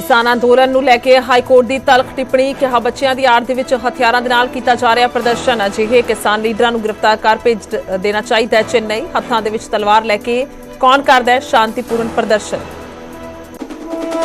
ਕਿਸਾਨ ਅੰਦੋਲਨ ਨੂੰ ਲੈ ਕੇ ਹਾਈ ਕੋਰਟ ਦੀ ਤਲਖ ਟਿੱਪਣੀ ਕਿਹਾ ਬੱਚਿਆਂ ਦੀ ਆੜ ਦੇ ਵਿੱਚ ਹਥਿਆਰਾਂ ਦੇ ਨਾਲ ਕੀਤਾ ਜਾ ਰਿਹਾ ਪ੍ਰਦਰਸ਼ਨ। ਅਜਿਹੇ ਕਿਸਾਨ ਲੀਡਰਾਂ ਨੂੰ ਗ੍ਰਿਫਤਾਰ ਕਰ ਭੇਜ ਦੇਣਾ ਚਾਹੀਦਾ ਹੈ ਚੇਨਈ। ਹੱਥਾਂ ਦੇ ਵਿੱਚ ਤਲਵਾਰ ਲੈ ਕੇ ਕੌਣ ਕਰਦਾ ਹੈ? ਸ਼ਾਂਤੀਪੂਰਨ ਪ੍ਰਦਰਸ਼ਨ।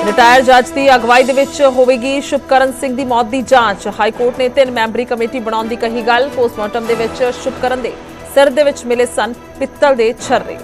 ਰਿਟਾਇਰ ਜੱਜ ਦੀ ਅਗਵਾਈ ਦੇ ਵਿੱਚ ਹੋਵੇਗੀ ਸ਼ੁਭਕਰਨ ਸਿੰਘ ਦੀ ਮੌਤ ਦੀ ਜਾਂਚ। ਹਾਈ ਕੋਰਟ ਨੇ ਤਿੰਨ ਮੈਂਬਰੀ ਕਮੇਟੀ ਬਣਾਉਣ ਦੀ ਕਹੀ ਗੱਲ। ਪੋਸਟਮਾਰਟਮ ਦੇ ਵਿੱਚ ਸ਼ੁਭਕਰਨ ਦੇ ਸਿਰ ਦੇ ਵਿੱਚ ਮਿਲੇ ਸਨ ਪਿੱਤਲ ਦੇ ਛਰਰੇ।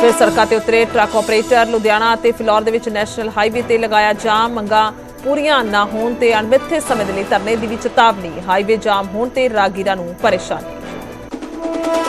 ਫਿਰ ਸੜਕਾਂ ਤੇ ਉਤਰੇ ਟਰੱਕ ਆਪਰੇਟਰ ਲੁਧਿਆਣਾ ਅਤੇ ਫਿਲੌਰ ਦੇ ਵਿੱਚ ਨੈਸ਼ਨਲ ਹਾਈਵੇ ਤੇ ਲਗਾਇਆ ਜਾਮ। ਮੰਗਾ ਪੂਰੀਆਂ ਨਾ ਹੋਣ ਤੇ ਅਣਮਿੱਥੇ ਸਮੇਂ ਦੇ ਲਈ ਧਰਨੇ ਦੀ ਵੀ ਚੇਤਾਵਨੀ। ਹਾਈਵੇ ਜਾਮ ਹੋਣ ਤੇ ਰਾਗੀਰਾਂ ਨੂੰ ਪਰੇਸ਼ਾਨੀ।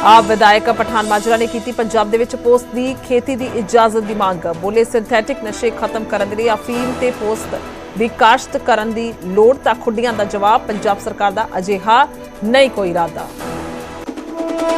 ਆਪ ਵਿਧਾਇਕ ਪਠਾਨ ਮਾਜਰਾ ਨੇ ਕੀਤੀ ਪੰਜਾਬ ਦੇ ਵਿੱਚ ਪੋਸਟ ਦੀ ਖੇਤੀ ਦੀ ਇਜਾਜ਼ਤ ਦੀ ਮੰਗ। ਬੋਲੇ ਸਿੰਥੈਟਿਕ ਨਸ਼ੇ ਖਤਮ ਕਰਨ ਦੇ ਲਈ ਅਫੀਮ ਤੇ ਪੋਸਟ ਦੀ ਕਾਸ਼ਤ ਕਰਨ ਦੀ ਲੋੜ ਤਾਂ ਖੁੱਡੀਆਂ ਦਾ ਜਵਾਬ। ਪੰਜਾਬ ਸਰਕਾਰ ਦਾ ਅਜਿਹਾ ਨਹੀਂ ਕੋਈ ਇਰਾਦਾ।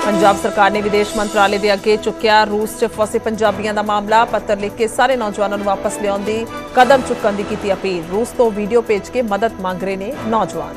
ਪੰਜਾਬ ਸਰਕਾਰ ਨੇ ਵਿਦੇਸ਼ ਮੰਤਰਾਲੇ ਦੇ ਅੱਗੇ ਚੁੱਕਿਆ ਰੂਸ 'ਚ ਫਸੇ ਪੰਜਾਬੀਆਂ ਦਾ ਮਾਮਲਾ, ਪੱਤਰ ਲਿਖ ਕੇ ਸਾਰੇ ਨੌਜਵਾਨਾਂ ਨੂੰ ਵਾਪਸ ਲਿਆਉਣ ਦੀ ਕਦਮ ਚੁੱਕਣ ਦੀ ਕੀਤੀ ਅਪੀਲ। ਰੂਸ ਤੋਂ ਵੀਡੀਓ ਭੇਜ ਕੇ ਮਦਦ ਮੰਗ ਰਹੇ ਨੇ ਨੌਜਵਾਨ।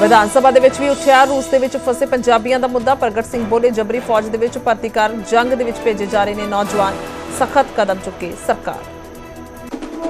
ਵਿਧਾਨ ਸਭਾ ਦੇ ਵਿੱਚ ਵੀ ਉੱਠਿਆ, ਰੂਸ ਦੇ ਵਿੱਚ ਫਸੇ ਪੰਜਾਬੀਆਂ ਦਾ ਮੁੱਦਾ, ਪ੍ਰਗਟ ਸਿੰਘ ਬੋਲੇ ਜਬਰੀ ਫੌਜ ਦੇ ਵਿੱਚ ਭਰਤੀ ਕਰਨ ਜੰਗ ਦੇ ਵਿੱਚ ਭੇਜੇ ਜਾ ਰਹੇ ਨੇ ਨੌਜਵਾਨ। ਸਖਤ ਕਦਮ ਚੁੱਕੇ ਸਰਕਾਰ।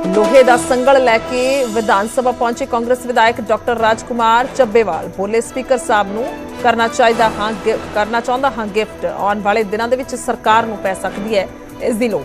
ਲੋਹੇ ਦਾ ਸੰਗਲ ਲੈ ਕੇ ਵਿਧਾਨ ਸਭਾ ਪਹੁੰਚੇ ਕਾਂਗਰਸ ਵਿਧਾਇਕ ਡਾਕਟਰ ਰਾਜਕੁਮਾਰ ਚੱਬੇਵਾਲ। ਬੋਲੇ ਸਪੀਕਰ ਸਾਹਿਬ ਨੂੰ ਕਰਨਾ ਚਾਹੀਦਾ ਹਾਂ ਕਰਨਾ ਚਾਹੁੰਦਾ ਹਾਂ ਗਿਫਟ। ਆਉਣ ਵਾਲੇ ਦਿਨਾਂ ਦੇ ਵਿੱਚ ਸਰਕਾਰ ਨੂੰ ਪੈ ਸਕਦੀ ਹੈ, ਇਸ ਦੀ ਲੋੜ।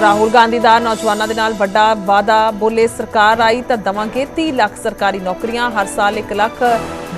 ਰਾਹੁਲ ਗਾਂਧੀ ਦਾ ਨੌਜਵਾਨਾਂ ਦੇ ਨਾਲ ਵੱਡਾ ਵਾਅਦਾ। ਬੋਲੇ ਸਰਕਾਰ ਆਈ ਤਾਂ ਦਵਾਂਗੇ 30 ਲੱਖ ਸਰਕਾਰੀ ਨੌਕਰੀਆਂ, ਹਰ ਸਾਲ 1 ਲੱਖ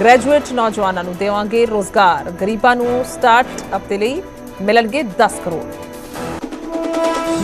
ਗ੍ਰੈਜੂਏਟ ਨੌਜਵਾਨਾਂ ਨੂੰ ਦੇਵਾਂਗੇ ਰੋਜ਼ਗਾਰ। ਗਰੀਬਾਂ ਨੂੰ ਸਟਾਰਟ ਅਪ ਦੇ ਲਈ ਮਿਲਣਗੇ 10 ਕਰੋੜ।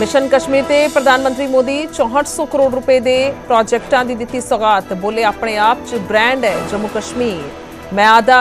ਮਿਸ਼ਨ ਕਸ਼ਮੀਰ ਤੇ ਪ੍ਰਧਾਨ ਮੰਤਰੀ ਮੋਦੀ 6400 ਕਰੋੜ ਰੁਪਏ ਦੇ ਪ੍ਰੋਜੈਕਟਾਂ ਦੀ ਦਿੱਤੀ ਸੌਗਾਤ। ਬੋਲੇ ਆਪਣੇ ਆਪ 'ਚ ਬ੍ਰਾਂਡ ਹੈ ਜੰਮੂ ਕਸ਼ਮੀਰ। ਮੈਂ ਆਦਾ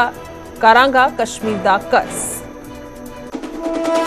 ਕਰਾਂਗਾ ਕਸ਼ਮੀਰ ਦਾ ਕਰਜ਼।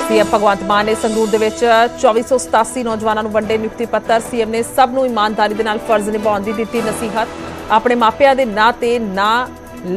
ਸੀਐਮ ਭਗਵੰਤ ਮਾਨ ਨੇ ਸੰਗਰੂਰ ਦੇ ਵਿੱਚ 2487 ਨੌਜਵਾਨਾਂ ਨੂੰ ਵੰਡੇ ਨਿਯੁਕਤੀ ਪੱਤਰ। ਸੀਐਮ ਨੇ ਸਭ ਨੂੰ ਇਮਾਨਦਾਰੀ ਦੇ ਨਾਲ ਫਰਜ਼ ਨਿਭਾਉਣ ਦੀ ਦਿੱਤੀ ਨਸੀਹਤ। ਆਪਣੇ ਮਾਪਿਆਂ ਦੇ ਨਾਂ ਤੇ ਨਾ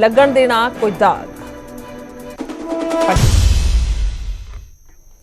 ਲੱਗਣ ਦੇਣਾ ਕੋਈ ਦਾਗ।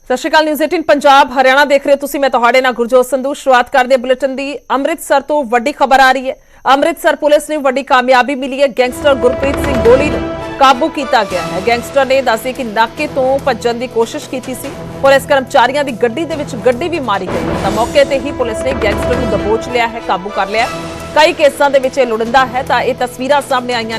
ਸਤਿ ਸ਼੍ਰੀ ਅਕਾਲ ਨਿਊਜ਼ 18 ਪੰਜਾਬ, ਹਰਿਆਣਾ ਦੇਖ ਰਹੇ ਹੋ ਤੁਸੀਂ, ਮੈਂ ਤੁਹਾਡੇ ਨਾਲ ਗੁਰਜੋਤ ਸੰਧੂ। ਸ਼ੁਰੂਆਤ ਕਰਦੇ ਬੁਲੇਟਿਨ ਦੀ। ਅੰਮ੍ਰਿਤਸਰ ਤੋਂ ਵੱਡੀ ਖਬਰ ਆ ਰਹੀ ਹੈ। ਅੰਮ੍ਰਿਤਸਰ ਪੁਲਿਸ ਨੇ ਵੱਡੀ ਕਾਮਯਾਬੀ ਮਿਲੀ ਹੈ। ਗੈਂਗਸਟਰ ਗੁਰਪ੍ਰੀਤ ਸਿੰਘ ਗੋਲੀ ਨੂੰ ਕਾਬੂ ਕੀਤਾ ਗਿਆ ਹੈ। ਗੈਂਗਸਟਰ ਨੇ ਦੱਸਿਆ ਕਿ ਨਾਕੇ ਤੋਂ ਭੱਜਣ ਦੀ ਕੋਸ਼ਿਸ਼ ਕੀਤੀ ਸੀ ਪੁਲਿਸ ਕਰਮਚਾਰੀਆਂ ਦੀ ਗੱਡੀ ਦੇ ਵਿੱਚ ਗੱਡੀ ਵੀ ਮਾਰੀ ਗਈ ਤਾਂ ਮੌਕੇ ਤੇ ਹੀ ਪੁਲਿਸ ਨੇ ਗੈਂਗਸਟਰ ਨੂੰ ਦਬੋਚ ਲਿਆ ਹੈ, ਕਾਬੂ ਕਰ ਲਿਆ ਕਈ ਕੇਸਾਂ ਦੇ ਵਿੱਚ ਇਹ ਲੁੜਿੰਦਾ ਹੈ, ਤਾਂ ਇਹ ਤਸਵੀਰਾਂ ਸਾਹਮਣੇ ਆਈਆਂ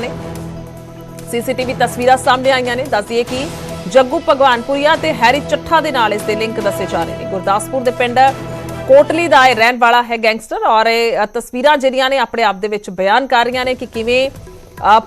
ਨੇ। ਸੀਸੀਟੀਵੀ ਤਸਵੀਰਾਂ ਸਾਹਮਣੇ ਆਈਆਂ ਨੇ। ਦੱਸਦੀਏ ਕਿ ਜੱਗੂ ਭਗਵਾਨਪੁਰੀਆ ਤੇ ਹੈਰੀ ਚੱਠਾ ਦੇ ਨਾਲ ਇਸ ਦੇ ਲਿੰਕ ਦੱਸੇ ਜਾ ਰਹੇ ਨੇ। ਗੁਰਦਾਸਪੁਰ ਦੇ ਪਿੰਡ ਕੋਟਲੀ ਦਾ ਇਹ ਰਹਿਣ ਵਾਲਾ ਹੈ ਗੈਂਗਸਟਰ ਔਰ ਇਹ ਤਸਵੀਰਾਂ ਜਿਹੜੀਆਂ ਨੇ ਆਪਣੇ ਆਪ ਦੇ ਵਿੱਚ ਬਿਆਨ ਕਰ ਰਹੀਆਂ ਨੇ ਕਿ ਕਿਵੇਂ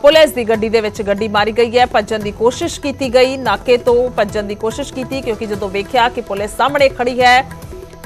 ਪੁਲਿਸ ਦੀ ਗੱਡੀ ਦੇ ਵਿੱਚ ਗੱਡੀ ਮਾਰੀ ਗਈ ਹੈ। ਭੱਜਣ ਦੀ ਕੋਸ਼ਿਸ਼ ਕੀਤੀ ਗਈ, ਨਾਕੇ ਤੋਂ ਭੱਜਣ ਦੀ ਕੋਸ਼ਿਸ਼ ਕੀਤੀ ਕਿਉਂਕਿ ਜਦੋਂ ਵੇਖਿਆ ਕਿ ਪੁਲਿਸ ਸਾਹਮਣੇ ਖੜੀ ਹੈ,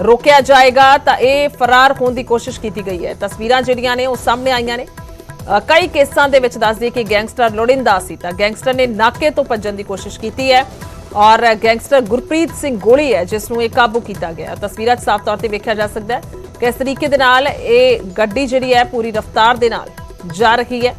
ਰੋਕਿਆ ਜਾਏਗਾ ਤਾਂ ਇਹ ਫਰਾਰ ਹੋਣ ਦੀ ਕੋਸ਼ਿਸ਼ ਕੀਤੀ ਗਈ ਹੈ। ਤਸਵੀਰਾਂ ਜਿਹੜੀਆਂ ਨੇ ਉਹ ਸਾਹਮਣੇ ਆਈਆਂ ਨੇ। ਕਈ ਕੇਸਾਂ ਦੇ ਵਿੱਚ ਦੱਸਦੀ ਕਿ ਗੈਂਗਸਟਰ ਲੋੜਿੰਦਾ ਸੀ ਤਾਂ ਗੈਂਗਸਟਰ ਨੇ ਨਾਕੇ ਤੋਂ ਭੱਜਣ ਦੀ ਕੋਸ਼ਿਸ਼ ਕੀਤੀ ਹੈ ਔਰ ਗੈਂਗਸਟਰ ਗੁਰਪ੍ਰੀਤ ਸਿੰਘ ਗੋਲੀ ਹੈ, ਜਿਸ ਨੂੰ ਇਹ ਕਾਬੂ ਕੀਤਾ ਗਿਆ ਤਸਵੀਰਾਂ 'ਚ ਸਾਫ਼ ਤੌਰ ਤੇ ਵੇਖਿਆ ਜਾ ਸਕਦਾ ਹੈ ਕਿ ਇਸ ਤਰੀਕੇ ਦੇ ਨਾਲ ਇਹ ਗੱਡੀ ਜਿਹੜੀ ਹੈ, ਪੂਰੀ ਰਫ਼ਤਾਰ ਦੇ ਨਾਲ ਜਾ ਰਹੀ ਹੈ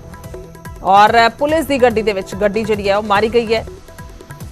ਔਰ ਪੁਲਿਸ ਦੀ ਗੱਡੀ ਦੇ ਵਿੱਚ ਗੱਡੀ ਜਿਹੜੀ ਹੈ, ਉਹ ਮਾਰੀ ਗਈ ਹੈ।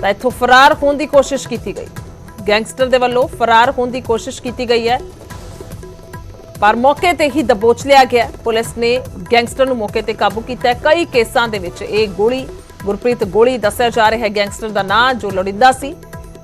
ਤਾਂ ਇੱਥੋਂ ਫਰਾਰ ਹੋਣ ਦੀ ਕੋਸ਼ਿਸ਼ ਕੀਤੀ ਗਈ। ਗੈਂਗਸਟਰ ਦੇ ਵੱਲੋਂ ਫਰਾਰ ਹੋਣ ਦੀ ਕੋਸ਼ਿਸ਼ ਕੀਤੀ ਗਈ ਹੈ। ਪਰ ਮੌਕੇ ਤੇ ਹੀ ਦਬੋਚ ਲਿਆ ਗਿਆ। ਪੁਲਿਸ ਨੇ ਗੈਂਗਸਟਰ ਨੂੰ ਮੌਕੇ ਤੇ ਕਾਬੂ ਕੀਤਾ ਕਈ ਕੇਸਾਂ ਦੇ ਵਿੱਚ ਇਹ ਗੋਲੀ, ਗੁਰਪ੍ਰੀਤ ਗੋਲੀ ਦੱਸਿਆ ਜਾ ਰਿਹਾ ਹੈ। ਗੈਂਗਸਟਰ ਦਾ ਨਾਂ ਜੋ ਲੋੜਿੰਦਾ ਸੀ,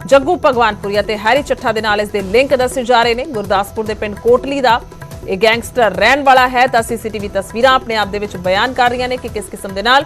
ਜੱਗੂ ਭਗਵਾਨਪੁਰੀਆ ਤੇ ਹੈਰੀ ਚੱਠਾ ਦੇ ਨਾਲ ਇਸ ਦੇ ਲਿੰਕ ਦੱਸੇ ਜਾ ਰਹੇ ਨੇ। ਗੁਰਦਾਸਪੁਰ ਦੇ ਪਿੰਡ ਕੋਟਲੀ ਦਾ ਇਹ ਗੈਂਗਸਟਰ ਰਹਿਣ ਵਾਲਾ ਹੈ ਤਾਂ ਸੀਸੀਟੀਵੀ ਤਸਵੀਰਾਂ ਆਪਣੇ ਆਪ ਦੇ ਵਿੱਚ ਬਿਆਨ ਕਰ ਰਹੀਆਂ ਨੇ ਕਿ ਕਿਸ ਕਿਸਮ ਦੇ ਨਾਲ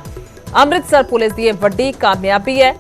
ਅੰਮ੍ਰਿਤਸਰ ਪੁਲਿਸ ਦੀ ਇਹ ਵੱਡੀ ਕਾਮਯਾਬੀ ਹੈ।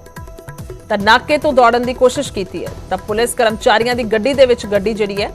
ਤਾਂ ਨਾਕੇ ਤੋਂ ਦੌੜਨ ਦੀ ਕੋਸ਼ਿਸ਼ ਕੀਤੀ ਹੈ। ਤਾਂ ਪੁਲਿਸ ਕਰਮਚਾਰੀਆਂ ਦੀ ਗੱਡੀ ਦੇ ਵਿੱਚ ਗੱਡੀ ਜਿਹੜੀ ਹੈ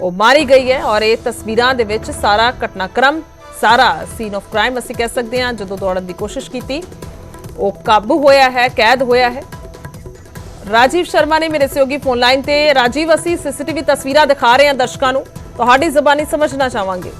ਉਹ ਮਾਰੀ ਗਈ ਹੈ ਔਰ ਇਹ ਤਸਵੀਰਾਂ ਦੇ ਵਿੱਚ ਸਾਰਾ ਘਟਨਾਕ੍ਰਮ, ਸਾਰਾ ਸੀਨ ਆਫ ਕ੍ਰਾਈਮ ਅਸੀਂ ਕਹਿ ਸਕਦੇ ਹਾਂ, ਜਦੋਂ ਦੌੜਨ ਦੀ ਕੋਸ਼ਿਸ਼ ਕੀਤੀ, ਉਹ ਕਾਬੂ ਹੋਇਆ ਹੈ, ਕੈਦ ਹੋਇਆ ਹੈ। ਰਾਜੀਵ ਸ਼ਰਮਾ ਨੇ ਮੇਰੇ ਸਹਿਯੋਗੀ ਫੋਨ ਲਾਈਨ ਤੇ, ਰਾਜੀਵ, ਅਸੀਂ ਸੀਸੀਟੀਵੀ ਤਸਵੀਰਾਂ ਦਿਖਾ ਰਹੇ ਹਾਂ ਦਰਸ਼ਕਾਂ ਨੂੰ। ਤੁਹਾਡੀ ਜ਼ਬਾਨੀ ਸਮਝਣਾ ਚਾਹਾਂਗੇ।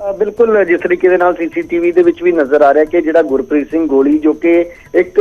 ਬਿਲਕੁਲ, ਜਿਸ ਤਰੀਕੇ ਦੇ ਨਾਲ ਸੀਸੀਟੀਵੀ ਦੇ ਵਿੱਚ ਵੀ ਨਜ਼ਰ ਆ ਰਿਹਾ ਕਿ ਜਿਹੜਾ ਗੁਰਪ੍ਰੀਤ ਸਿੰਘ ਗੋਲੀ, ਜੋ ਕਿ ਇੱਕ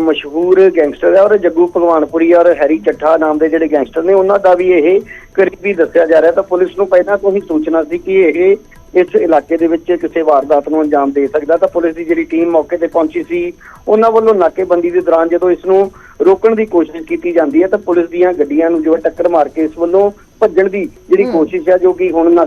ਮਸ਼ਹੂਰ ਗੈਂਗਸਟਰ ਹੈ, ਔਰ ਜੱਗੂ ਭਗਵਾਨਪੁਰੀ ਔਰ ਹੈਰੀ ਚੱਠਾ ਨਾਮ ਦੇ ਜਿਹੜੇ ਗੈਂਗਸਟਰ ਨੇ, ਉਹਨਾਂ ਦਾ ਵੀ ਇਹ ਕਰੀਬੀ ਦੱਸਿਆ ਜਾ ਰਿਹਾ। ਤਾਂ ਪੁਲਿਸ ਨੂੰ ਪਹਿਲਾਂ ਤੋਂ ਹੀ ਸੂਚਨਾ ਸੀ ਕਿ ਇਹ ਇਸ ਇਲਾਕੇ ਦੇ ਵਿੱਚ ਕਿਸੇ ਵਾਰਦਾਤ ਨੂੰ ਅੰਜਾਮ ਦੇ ਸਕਦਾ। ਤਾਂ ਪੁਲਿਸ ਦੀ ਜਿਹੜੀ ਟੀਮ ਮੌਕੇ ਤੇ ਪਹੁੰਚੀ ਸੀ, ਉਹਨਾਂ ਵੱਲੋਂ ਨਾਕੇਬੰਦੀ ਦੇ ਦੌਰਾਨ ਜਦੋਂ ਇਸ ਨੂੰ ਰੋਕਣ ਦੀ ਕੋਸ਼ਿਸ਼ ਕੀਤੀ ਜਾਂਦੀ ਹੈ, ਤਾਂ ਪੁਲਿਸ ਦੀਆਂ ਗੱਡੀਆਂ ਨੂੰ ਜੋ ਹੈ ਟੱਕਰ ਮਾਰ ਕੇ ਇਸ ਵੱਲੋਂ ਭੱਜਣ ਦੀ ਜਿਹੜੀ ਕੋਸ਼ਿਸ਼ ਹੈ ਜੋ ਕਿ ਹੁਣ ਅ,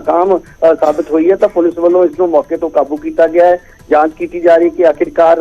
ਸਾਬਤ ਹੋਈ ਹੈ ਤਾਂ ਪੁਲਿਸ ਵੱਲੋਂ ਇਸ ਨੂੰ ਮੌਕੇ ਤੋਂ ਕਾਬੂ ਕੀਤਾ ਗਿਆ ਹੈ। ਜਾਂਚ ਕੀਤੀ ਜਾ ਰਹੀ ਹੈ ਕਿ ਆਖਿਰਕਾਰ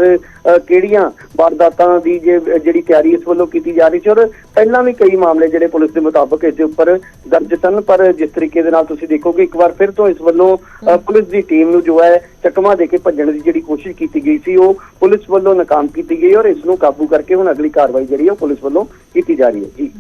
ਕਿਹੜੀਆਂ ਵਾਰਦਾਤਾਂ ਦੀ ਜਿਹੜੀ ਤਿਆਰੀ ਇਸ ਵੱਲੋਂ ਕੀਤੀ ਜਾ ਰਹੀ ਸੀ ਔਰ ਪਹਿਲਾਂ ਵੀ ਕਈ ਮਾਮਲੇ ਜਿਹੜੇ ਪੁਲਿਸ ਦੇ ਮੁਤਾਬਕ ਇਸ ਦੇ ਉੱਪਰ ਦਰਜ ਸਨ ਪਰ ਜਿਸ ਤਰੀਕੇ ਦੇ ਨਾਲ ਤੁਸੀਂ ਦੇਖੋਗੇ ਇੱਕ ਵਾਰ ਫਿਰ ਤੋਂ ਇਸ ਵੱਲੋਂ ਪੁਲਿਸ ਦੀ ਟੀਮ ਨੂੰ ਜੋ ਹੈ ਚੱਕਮਾ ਦੇ ਕੇ ਭੱਜਣ ਦੀ ਜਿਹੜੀ ਕੋਸ਼ਿਸ਼ ਕੀਤੀ ਗਈ ਸੀ ਉਹ ਪੁਲਿਸ ਵੱਲੋਂ ਨਾਕਾਮ ਕੀਤੀ ਗਈ ਔਰ ਇਸ ਨੂੰ ਕਾਬੂ ਕਰਕੇ ਹੁਣ ਅਗਲੀ ਕਾਰਵਾਈ ਜਿਹੜੀ ਹੈ ਉਹ ਪੁਲਿਸ ਵੱਲੋਂ ਕੀਤੀ ਜਾ ਰਹੀ ਹੈ। ਜੀ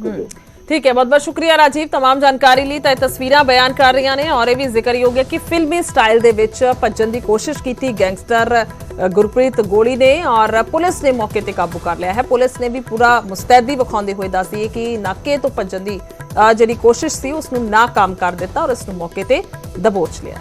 ਠੀਕ ਹੈ ਬਹੁਤ ਬਹੁਤ ਸ਼ੁਕਰੀਆ ਰਾਜੀਵ तमाम ਜਾਣਕਾਰੀ ਲਈ ਤਾਂ ਇਹ ਤਸਵੀਰਾਂ ਬਿਆਨ ਕਰ ਰਹੀਆਂ ਨੇ ਔਰ ਇਹ ਵੀ ਜ਼ਿਕਰਯੋਗ ਹੈ ਕਿ ਫਿਲਮੀ ਸਟਾਈਲ ਦੇ ਵਿੱਚ ਭੱਜਣ ਦੀ ਕੋਸ਼ਿਸ਼ ਕੀਤੀ ਗੈਂਗਸਟਰ ਅ, ਗੁਰਪ੍ਰੀਤ ਗੋਲੀ ਨੇ ਔਰ ਪੁਲਿਸ ਨੇ ਮੌਕੇ ਤੇ ਕਾਬੂ ਕਰ ਲਿਆ ਹੈ ਪੁਲਿਸ ਨੇ ਵੀ ਪੂਰਾ ਮੁਸਤੈਦੀ ਵਿਖਾਉਂਦੇ ਹੋਏ ਦੱਸਦੀ ਹੈ ਕਿ ਨਾਕੇ ਤੋਂ ਭੱਜਣ ਦੀ ਅ, ਜਿਹੜੀ ਕੋਸ਼ਿਸ਼ ਸੀ ਉਸ ਨੂੰ ਨਾਕਾਮ ਕਰ ਦਿੱਤਾ ਔਰ ਇਸ ਨੂੰ ਮੌਕੇ ਤੇ ਦਬੋਚ ਲਿਆ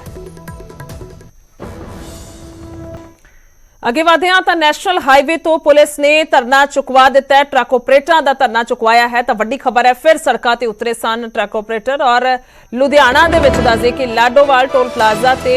ਅੱਗੇ ਵਧਦੇ ਹਾਂ ਤਾਂ ਨੈਸ਼ਨਲ ਹਾਈਵੇ ਤੋਂ ਪੁਲਿਸ ਨੇ ਧਰਨਾ ਚੁਕਵਾ ਦਿੱਤਾ ਹੈ। ਟਰੱਕ ਆਪਰੇਟਰਾਂ ਦਾ ਧਰਨਾ ਚੁਕਵਾਇਆ ਹੈ। ਤਾਂ ਵੱਡੀ ਖਬਰ ਹੈ, ਫਿਰ ਸੜਕਾਂ ਤੇ ਉਤਰੇ ਸਨ ਟਰੱਕ ਆਪਰੇਟਰ ਔਰ ਲੁਧਿਆਣਾ ਦੇ ਵਿੱਚ ਦੱਸਦੇ ਕਿ ਲਾਡੋਵਾਲ ਟੋਲ ਪਲਾਜ਼ਾ ਤੇ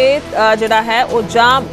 ਜਿਹੜਾ ਹੈ, ਉਹ ਜਾਮ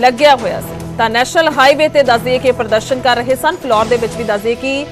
ਲੱਗਿਆ ਹੋਇਆ ਸੀ। ਤਾਂ ਨੈਸ਼ਨਲ ਹਾਈਵੇ ਤੇ ਦੱਸਦੇ ਕਿ ਪ੍ਰਦਰਸ਼ਨ ਕਰ ਰਹੇ ਸਨ। ਫਲੋਰ ਦੇ ਵਿੱਚ ਵੀ ਦੱਸਦੇ ਕਿ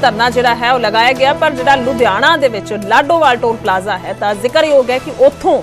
ਧਰਨਾ ਜਿਹੜਾ ਹੈ, ਉਹ ਲਗਾਇਆ ਗਿਆ, ਪਰ ਜਿਹੜਾ ਲੁਧਿਆਣਾ ਦੇ ਵਿੱਚ ਲਾਡੋਵਾਲ ਟੋਲ ਪਲਾਜ਼ਾ ਹੈ, ਤਾਂ ਜ਼ਿਕਰਯੋਗ ਹੈ ਕਿ ਉੱਥੋਂ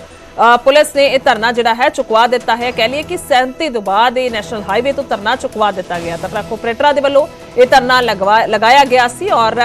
ਪੁਲਿਸ ਨੇ ਇਹ ਧਰਨਾ ਜਿਹੜਾ ਹੈ ਚੁਕਵਾ ਦਿੱਤਾ ਹੈ। ਕਹਿ ਲਈਏ ਕਿ 37 ਤੋਂ ਬਾਅਦ ਇਹ ਨੈਸ਼ਨਲ ਹਾਈਵੇ ਤੋਂ ਧਰਨਾ ਚੁਕਵਾ ਦਿੱਤਾ ਗਿਆ। ਤਾਂ ਟਰੱਕ ਆਪਰੇਟਰਾਂ ਦੇ ਵੱਲੋਂ ਇਹ ਧਰਨਾ ਲਗਵਾ ਲਗਾਇਆ ਗਿਆ ਸੀ ਔਰ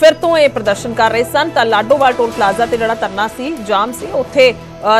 ਫਿਰ ਤੋਂ ਇਹ ਪ੍ਰਦਰਸ਼ਨ ਕਰ ਰਹੇ ਸਨ। ਤਾਂ ਲਾਡੋਵਾਲ ਟੋਲ ਪਲਾਜ਼ਾ ਤੇ ਜਿਹੜਾ ਧਰਨਾ ਸੀ ਜਾਮ ਸੀ ਉੱਥੇ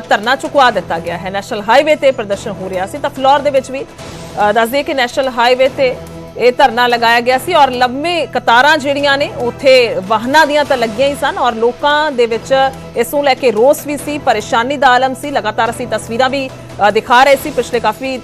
ਧਰਨਾ ਚੁਕਵਾ ਦਿੱਤਾ ਗਿਆ ਹੈ। ਨੈਸ਼ਨਲ ਹਾਈਵੇ ਤੇ ਪ੍ਰਦਰਸ਼ਨ ਹੋ ਰਿਹਾ ਸੀ। ਤਾਂ ਫਲੋਰ ਦੇ ਵਿੱਚ ਵੀ ਅ, ਕਿ ਨੈਸ਼ਨਲ ਹਾਈਵੇ ਤੇ ਇਹ ਧਰਨਾ ਲਗਾਇਆ ਗਿਆ ਸੀ ਔਰ ਲੰਮੇ ਕਤਾਰਾਂ ਜਿਹੜੀਆਂ ਨੇ, ਉੱਥੇ ਵਾਹਨਾਂ ਦੀਆਂ ਤਾਂ ਲੱਗੀਆਂ ਹੀ ਸਨ ਔਰ ਲੋਕਾਂ ਦੇ ਵਿੱਚ ਇਸ ਨੂੰ ਲੈ ਕੇ ਰੋਸ ਵੀ ਸੀ, ਪਰੇਸ਼ਾਨੀ ਦਾ ਆਲਮ ਸੀ, ਲਗਾਤਾਰ ਅਸੀਂ ਤਸਵੀਰਾਂ ਵੀ ਦਿਖਾ ਰਹੇ ਸੀ ਪਿਛਲੇ ਕਾਫੀ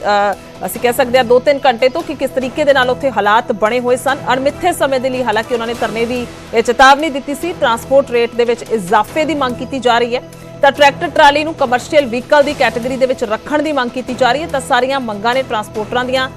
ਅਸੀਂ ਕਹਿ ਸਕਦੇ ਹਾਂ 2-3 ਘੰਟੇ ਤੋਂ ਕਿ ਕਿਸ ਤਰੀਕੇ ਦੇ ਨਾਲ ਉੱਥੇ ਹਾਲਾਤ ਬਣੇ ਹੋਏ ਸਨ। ਅਣਮਿੱਥੇ ਸਮੇਂ ਦੇ ਲਈ ਹਾਲਾਂਕਿ ਉਹਨਾਂ ਨੇ ਧਰਨੇ ਦੀ ਇਹ ਚੇਤਾਵਨੀ ਦਿੱਤੀ ਸੀ। ਟਰਾਂਸਪੋਰਟ ਰੇਟ ਦੇ ਵਿੱਚ ਇਜ਼ਾਫੇ ਦੀ ਮੰਗ ਕੀਤੀ ਜਾ ਰਹੀ ਹੈ। ਤਾਂ ਟਰੈਕਟਰ ਟਰਾਲੀ ਨੂੰ ਕਮਰਸ਼ੀਅਲ ਵਹੀਕਲ ਦੀ ਕੈਟਾਗਰੀ ਦੇ ਵਿੱਚ ਰੱਖਣ ਦੀ ਮੰਗ ਕੀਤੀ ਜਾ ਰਹੀ ਹੈ। ਤਾਂ ਸਾਰੀਆਂ ਮੰਗਾਂ ਨੇ ਟਰਾਂਸਪੋਰਟਰਾਂ ਦੀਆਂ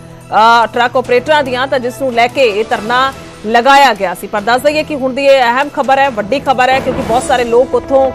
ਟਰੱਕ ਆਪਰੇਟਰਾਂ ਦੀਆਂ ਤਾਂ ਜਿਸ ਨੂੰ ਲੈ ਕੇ ਇਹ ਧਰਨਾ ਲਗਾਇਆ ਗਿਆ ਸੀ। ਪਰ ਦੱਸ ਦਈਏ ਕਿ ਹੁਣ ਦੀ ਇਹ ਅਹਿਮ ਖਬਰ ਹੈ, ਵੱਡੀ ਖਬਰ ਹੈ, ਕਿਉਂਕਿ ਬਹੁਤ ਸਾਰੇ ਲੋਕ ਉੱਥੋਂ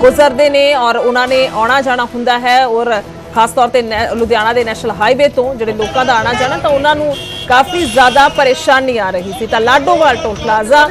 ਗੁਜ਼ਰਦੇ ਨੇ ਔਰ ਉਹਨਾਂ ਨੇ ਆਉਣਾ ਜਾਣਾ ਹੁੰਦਾ ਹੈ ਔਰ ਖਾਸ ਤੌਰ ਤੇ ਨੈ- ਲੁਧਿਆਣਾ ਦੇ ਨੈਸ਼ਨਲ ਹਾਈਵੇ ਤੋਂ ਜਿਹੜੇ ਲੋਕਾਂ ਦਾ ਆਣਾ ਜਾਣਾ, ਤਾਂ ਉਹਨਾਂ ਨੂੰ ਕਾਫੀ ਜ਼ਿਆਦਾ ਪਰੇਸ਼ਾਨੀ ਆ ਰਹੀ ਸੀ। ਤਾਂ ਲਾਡੋਵਾਲ ਟੋਲ ਪਲਾਜ਼ਾ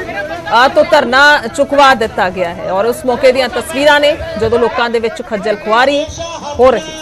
ਤੋਂ ਧਰਨਾ ਚੁਕਵਾ ਦਿੱਤਾ ਗਿਆ ਹੈ ਔਰ ਉਸ ਮੌਕੇ ਦੀਆਂ ਤਸਵੀਰਾਂ ਨੇ ਜਦੋਂ ਲੋਕਾਂ ਦੇ ਵਿੱਚ ਖੱਜਲ ਖੁਆਰੀ ਹੋ ਰਹੀ ਸੀ।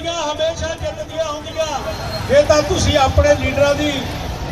ਜਥੇਬੰਦੀਆਂ ਹਮੇਸ਼ਾ ਜਿੱਤਦੀਆਂ ਹੁੰਦੀਆਂ। ਇਹ ਤਾਂ ਤੁਸੀਂ ਆਪਣੇ ਲੀਡਰਾਂ ਦੀ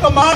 ਕਮਾਲ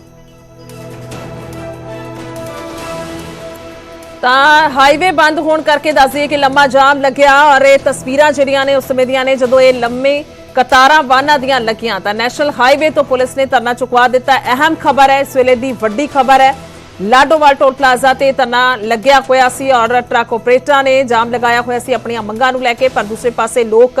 ਤਾਂ ਹਾਈਵੇ ਬੰਦ ਹੋਣ ਕਰਕੇ ਦੱਸ ਦਈਏ ਕਿ ਲੰਮਾ ਜਾਮ ਲੱਗਿਆ ਔਰ ਇਹ ਤਸਵੀਰਾਂ ਜਿਹੜੀਆਂ ਨੇ ਉਸ ਸਮੇਂ ਦੀਆਂ ਨੇ, ਜਦੋਂ ਇਹ ਲੰਮੇ ਕਤਾਰਾਂ ਵਾਹਨਾਂ ਦੀਆਂ ਲੱਗੀਆਂ ਤਾਂ ਨੈਸ਼ਨਲ ਹਾਈਵੇ ਤੋਂ ਪੁਲਿਸ ਨੇ ਧਰਨਾ ਚੁਕਵਾ ਦਿੱਤਾ। ਅਹਿਮ ਖਬਰ ਹੈ, ਇਸ ਵੇਲੇ ਦੀ ਵੱਡੀ ਖਬਰ ਹੈ। ਲਾਡੋਵਾਲ ਟੋਲ ਪਲਾਜ਼ਾ ਤੇ ਧਰਨਾ ਲੱਗਿਆ ਹੋਇਆ ਸੀ। ਔਰ ਟਰੱਕ ਆਪਰੇਟਰਾਂ ਨੇ ਜਾਮ ਲਗਾਇਆ ਹੋਇਆ ਸੀ ਆਪਣੀਆਂ ਮੰਗਾਂ ਨੂੰ ਲੈ ਕੇ, ਪਰ ਦੂਸਰੇ ਪਾਸੇ ਲੋਕ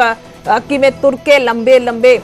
ਕਿਵੇਂ ਤੁਰ ਕੇ ਲੰਬੇ ਲੰਬੇ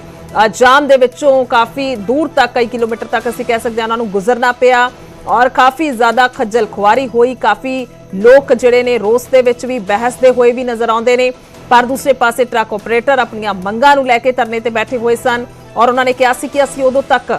ਜਾਮ ਦੇ ਵਿੱਚੋਂ ਕਾਫੀ ਦੂਰ ਤੱਕ, ਕਈ ਕਿਲੋਮੀਟਰ ਤੱਕ ਅਸੀਂ ਕਹਿ ਸਕਦੇ ਹਾਂ ਉਹਨਾਂ ਨੂੰ ਗੁਜ਼ਰਨਾ ਪਿਆ। ਔਰ ਕਾਫੀ ਜ਼ਿਆਦਾ ਖੱਜਲ ਖੁਆਰੀ ਹੋਈ। ਕਾਫੀ ਲੋਕ ਜਿਹੜੇ ਨੇ ਰੋਸ ਦੇ ਵਿੱਚ ਵੀ ਬਹਿਸ ਦੇ ਹੋਏ ਵੀ ਨਜ਼ਰ ਆਉਂਦੇ ਨੇ। ਪਰ ਦੂਸਰੇ ਪਾਸੇ ਟਰੱਕ ਆਪਰੇਟਰ ਆਪਣੀਆਂ ਮੰਗਾਂ ਨੂੰ ਲੈ ਕੇ ਧਰਨੇ ਤੇ ਬੈਠੇ ਹੋਏ ਸਨ। ਔਰ ਉਹਨਾਂ ਨੇ ਕਿਹਾ ਸੀ ਕਿ ਅਸੀਂ ਉਦੋਂ ਤੱਕ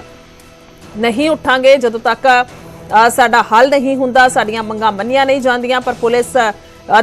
ਨਹੀਂ ਉਠਾਂਗੇ, ਜਦੋਂ ਤੱਕ ਸਾਡਾ ਹੱਲ ਨਹੀਂ ਹੁੰਦਾ, ਸਾਡੀਆਂ ਮੰਗਾਂ ਮੰਨੀਆਂ ਨਹੀਂ ਜਾਂਦੀਆਂ, ਪਰ ਪੁਲਿਸ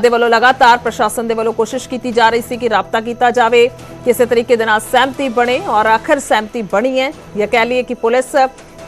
ਦੇ ਵੱਲੋਂ ਲਗਾਤਾਰ ਪ੍ਰਸ਼ਾਸਨ ਦੇ ਵੱਲੋਂ ਕੋਸ਼ਿਸ਼ ਕੀਤੀ ਜਾ ਰਹੀ ਸੀ ਕਿ ਰਾਬਤਾ ਕੀਤਾ ਜਾਵੇ ਕਿਸੇ ਤਰੀਕੇ ਦੇ ਨਾਲ ਸਹਿਮਤੀ ਬਣੇ ਔਰ ਆਖਰ ਸਹਿਮਤੀ ਬਣੀ ਹੈ। ਜਾਂ ਕਹਿ ਲਈਏ ਕਿ ਪੁਲਿਸ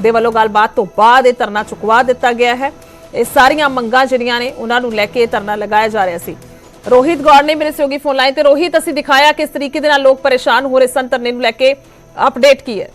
ਦੇ ਵੱਲੋਂ ਗੱਲਬਾਤ ਤੋਂ ਬਾਅਦ ਇਹ ਧਰਨਾ ਚੁਕਵਾ ਦਿੱਤਾ ਗਿਆ ਹੈ। ਇਹ ਸਾਰੀਆਂ ਮੰਗਾਂ ਜਿਹੜੀਆਂ ਨੇ, ਉਹਨਾਂ ਨੂੰ ਲੈ ਕੇ ਇਹ ਧਰਨਾ ਲਗਾਇਆ ਜਾ ਰਿਹਾ ਸੀ। ਰੋਹਿਤ ਗੌਰ ਨੇ ਮੇਰੇ ਸਹਿਯੋਗੀ ਫੋਨ ਲਾਈਨ ਤੇ, ਰੋਹਿਤ, ਅਸੀਂ ਦਿਖਾਇਆ ਕਿਸ ਤਰੀਕੇ ਦੇ ਨਾਲ ਲੋਕ ਪਰੇਸ਼ਾਨ ਹੋ ਰਹੇ ਸਨ, ਧਰਨੇ ਨੂੰ ਲੈ ਕੇ ਅਪਡੇਟ ਕੀ ਹੈ?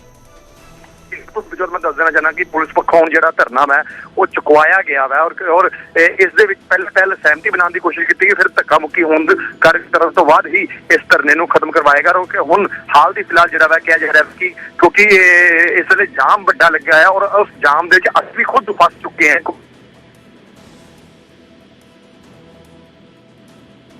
ਬਜ਼ੁਰਗ ਮੈਂ ਦੱਸ ਦੇਣਾ ਚਾਹਨਾ ਕਿ ਪੁਲਿਸ ਪੱਖੋਂ ਹੁਣ ਜਿਹੜਾ ਧਰਨਾ ਹੈ ਉਹ ਚੁਕਵਾਇਆ ਗਿਆ ਵਾ ਔਰ ਔਰ ਇਸ ਦੇ ਵਿੱਚ ਪਹਿਲਾਂ ਪਹਿਲ ਸਹਿਮਤੀ ਬਣਾਉਣ ਦੀ ਕੋਸ਼ਿਸ਼ ਕੀਤੀ ਗਈ ਫਿਰ ਧੱਕਾ ਮੁੱਕੀ ਹੋਣ ਕਰ ਕਰਨ ਤੋਂ ਬਾਅਦ ਹੀ ਇਸ ਧਰਨੇ ਨੂੰ ਖਤਮ ਕਰਵਾਏਗਾ ਕਿਉਂਕਿ ਹੁਣ ਹਾਲ ਦੀ ਫਿਲਹਾਲ ਜਿਹੜਾ ਵਾ ਕਿਹਾ ਜਾ ਰਿਹਾ ਕਿ ਕਿਉਂਕਿ ਇਸ ਵੇਲੇ ਜਾਮ ਵੱਡਾ ਲੱਗਿਆ ਹੈ ਔਰ ਉਸ ਜਾਮ ਦੇ ਵਿੱਚ ਅਸੀਂ ਵੀ ਖੁਦ ਫਸ ਚੁੱਕੇ ਹਾਂ।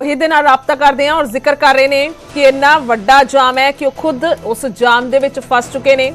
ਇਹਦੇ ਨਾਲ ਰਾਬਤਾ ਕਰਦੇ ਹਾਂ ਔਰ ਜ਼ਿਕਰ ਕਰ ਰਹੇ ਨੇ ਕਿ ਇੰਨਾ ਵੱਡਾ ਜਾਮ ਹੈ ਕਿ ਉਹ ਖੁਦ ਉਸ ਜਾਮ ਦੇ ਵਿੱਚ ਫਸ ਚੁੱਕੇ ਨੇ।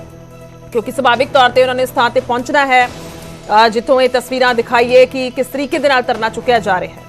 ਕਿਉਂਕਿ ਸੁਭਾਵਿਕ ਤੌਰ ਤੇ ਉਹਨਾਂ ਨੇ ਸਥਾਨ ਤੇ ਪਹੁੰਚਣਾ ਹੈ। ਅ, ਜਿੱਥੋਂ ਇਹ ਤਸਵੀਰਾਂ ਦਿਖਾਈਏ ਕਿ ਕਿਸ ਤਰੀਕੇ ਦੇ ਨਾਲ ਧਰਨਾ ਚੁੱਕਿਆ ਜਾ ਰਿਹਾ ਹੈ।